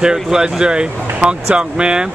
Here with the legendary Honky Tonk man.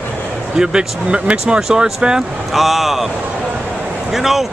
You a big mixed martial arts fan? Uh, you know,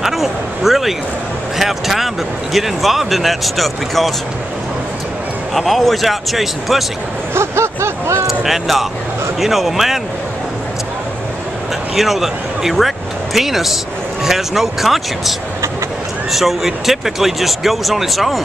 I don't really have time to get involved in that stuff because I'm always out chasing pussy. and, uh, you know, a man, you know, the erect penis has no conscience. So it typically just goes on its own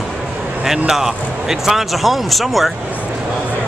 and uh, it finds a home somewhere.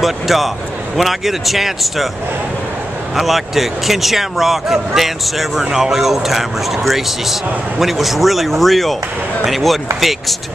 But uh, when I get a chance to, I like to Ken Shamrock and Dan Severn and all the old timers, the Gracies, when it was really real and it wasn't fixed.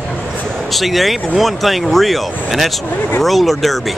See, there ain't but one thing real, and that's roller derby.